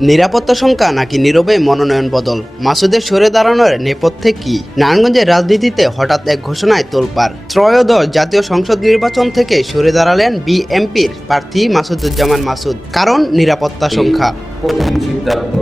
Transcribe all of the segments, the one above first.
নিরাপত্তা শঙ্কা নাকি নীরবে মনোনয়ন বদল? মাসুদের সরে দাঁড়ানোর নেপথ্যে কি? নারায়ণগঞ্জের রাজনীতিতে হঠাৎ এক ঘোষণায় তোলপার ত্রয়োদশ জাতীয় সংসদ নির্বাচন থেকে সরে দাঁড়ালেন বিএমপির প্রার্থী মাসুদুজ্জামান মাসুদ। কারণ নিরাপত্তা সংখ্যা সিদ্ধান্ত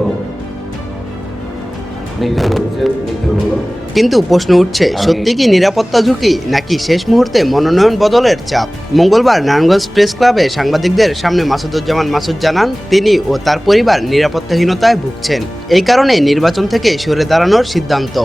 নিতে হচ্ছে, নিতে হলো। কিন্তু প্রশ্ন উঠছে সত্যি কি নিরাপত্তা ঝুঁকি নাকি শেষ মুহূর্তে মনোনয়ন বদলের চাপ? মঙ্গলবার নারায়ণগঞ্জ প্রেস ক্লাবে সাংবাদিকদের সামনে মাসুদুজ্জামান মাসুদ জানান তিনি ও তার পরিবার নিরাপত্তাহীনতায় ভুগছেন। এই কারণে নির্বাচন থেকে সরে দাঁড়ানোর সিদ্ধান্ত।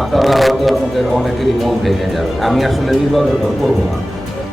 আপনারা হয়তো আপনাদের অনেকেরই মন ভেঙে যাবে। আমি আসলে নির্বাচনটা করব না।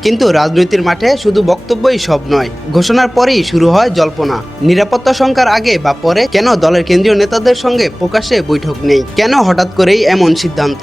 কিন্তু রাজনীতির মাঠে শুধু বক্তব্যই সব নয়, ঘোষণার পরেই শুরু হয় জল্পনা। নিরাপত্তা সংখ্যার আগে বা পরে কেন দলের কেন্দ্রীয় নেতাদের সঙ্গে প্রকাশ্যে বৈঠক নেই? কেন হঠাৎ করেই এমন সিদ্ধান্ত?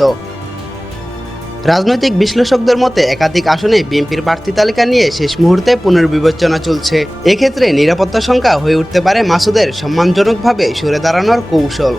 রাজনৈতিক বিশ্লেষকদের মতে, একাধিক আসনে বিএনপির প্রার্থী তালিকা নিয়ে শেষ মুহূর্তে পুনর্বিবেচনা চলছে। এক্ষেত্রে নিরাপত্তা সংখ্যা হয়ে উঠতে পারে মাসুদের সম্মানজনকভাবে সরে দাঁড়ানোর কৌশল।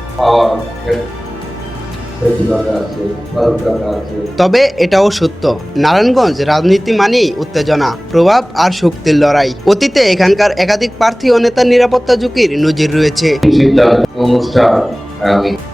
তবে এটাও সত্য। নারায়ণগঞ্জ রাজনীতি মানেই উত্তেজনা, প্রভাব আর শক্তির লড়াই। অতীতে এখানকার একাধিক প্রার্থী ও নেতার নিরাপত্তা ঝুঁকির নজির রয়েছে।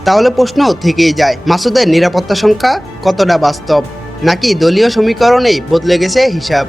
তাহলে প্রশ্ন থেকেই যায়, মাসুদের নিরাপত্তা সংখ্যা কতটা বাস্তব? নাকি দলীয় সমীকরণেই বদলে গেছে হিসাব?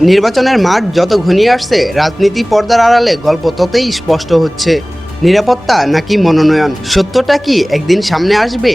নির্বাচনের মাঠ যত ঘনিয়ে আসছে, রাজনীতি পর্দার আড়ালে গল্প ততই স্পষ্ট হচ্ছে। নিরাপত্তা নাকি মনোনয়ন? সত্যটা কি একদিন সামনে আসবে?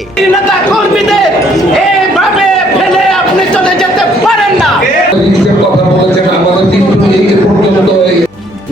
আপনি চলে যেতে পারেন না।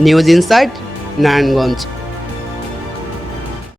News insight Narayanganj.